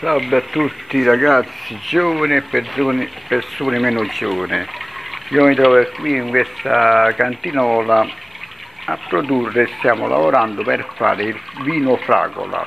Salve a tutti ragazzi, giovani e persone, persone meno giovani. Io mi trovo qui in questa cantinola a produrre, stiamo lavorando per fare il vino fragola.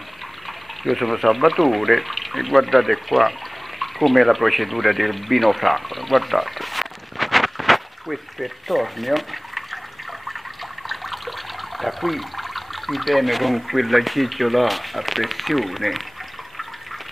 Io sono Salvatore e guardate qua com'è la procedura del vino fragola. Guardate, questo è il tornio, da qui si preme con quell'aggeggio là a pressione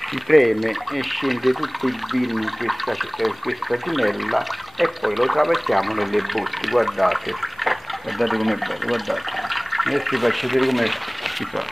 si preme e scende tutto il vino in questa, in questa tinella e poi lo traversiamo nelle botti guardate. Guardate com'è bello guardate. Adesso vi faccio vedere come si fa.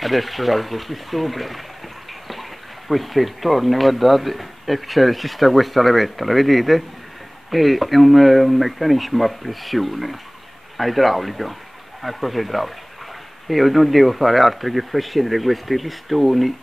Adesso salgo qui sopra. Questo è il torno guardate. E ci sta questa levetta la vedete? È un, un meccanismo a pressione. A idraulico. A cosa idraulica io non devo fare altro che far scendere questi pistoni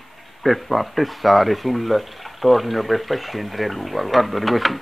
per far pressare sul tornio per far scendere l'uva. Guardate così.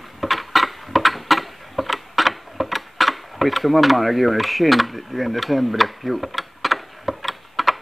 Questo man mano che io ne scende diventa sempre più,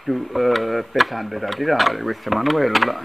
più eh, pesante da tirare questa manovella.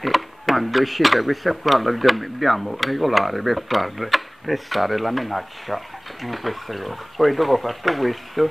E quando è scesa questa qua la dobbiamo regolare per far pressare la menaccia in queste cose. Poi dopo fatto questo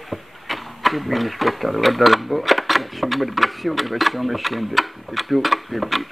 che viene aspettate guardate un po' facciamo un po' di pressione facciamo scendere di più del vino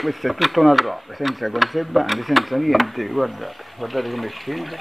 questo è tutto naturale senza conservanti senza niente guardate guardate come scende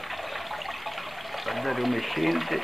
guardate come scende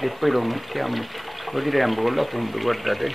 e poi lo mettiamo lo tiriamo con la fonte guardate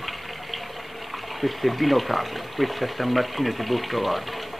questo è vino caldo questo a San Martino si può trovare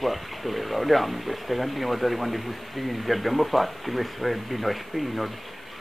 qua dove lavoriamo in questa cantina guardate quanti fustini abbiamo fatti questo è il vino aspino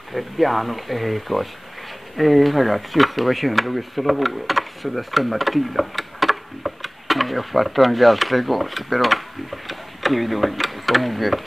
trebbiano e cose. E ragazzi io sto facendo questo lavoro sto da stamattina e ho fatto anche altre cose però che vi devo dire comunque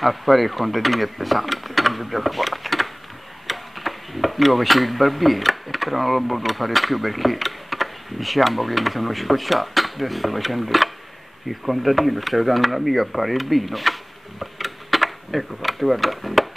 a fare il contadino è pesante non vi preoccupate. Io facevo il barbiere però non l'ho voluto fare più perché diciamo che mi sono scocciato adesso facendo il contadino sta aiutando un amico a fare il vino. Ecco fatto guardate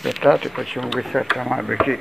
aspettate facciamo quest'altra mano perché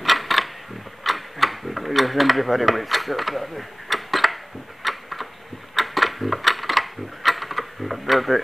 voglio sempre fare questo guardate guardate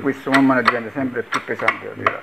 questo man mano diventa sempre più pesante da tirare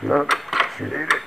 guardate si vede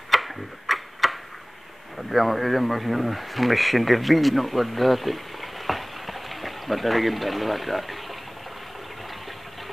Guardiamo, vediamo come scende il vino, guardate. Guardate che bello, guardate.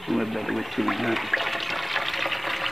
Come bello questo vino.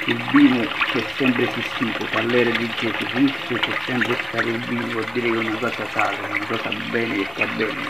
Il vino che è sempre esistito, parlere di Gesù Cristo c'è sempre stato il vino, vuol dire che è una cosa sacra, una cosa bene che fa bene.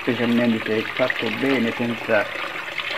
Specialmente se è fatto bene senza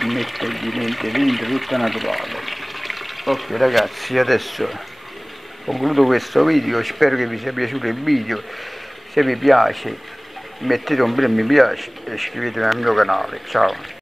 mettergli niente dentro, tutta naturale. Ok ragazzi, adesso concludo questo video spero che vi sia piaciuto il video. Se vi piace mettete un bel mi piace e iscrivetevi al mio canale. Ciao